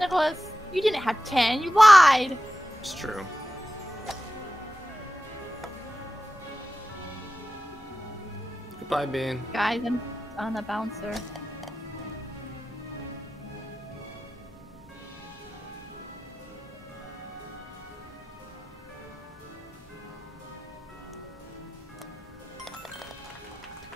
Nicholas. You didn't have 10. You lied. It's true. Goodbye, Bean. Guys, I'm on a bouncer.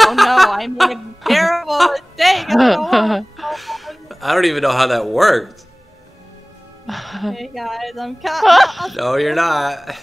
oh no, I made a terrible mistake. I don't know I don't even know how that worked. Hey guys, I'm cut. No, you're not.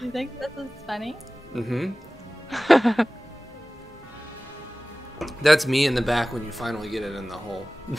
you think this is funny? Mm-hmm. That's me in the back when you finally get it in the hole. No,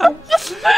I'm kidding.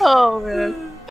oh man.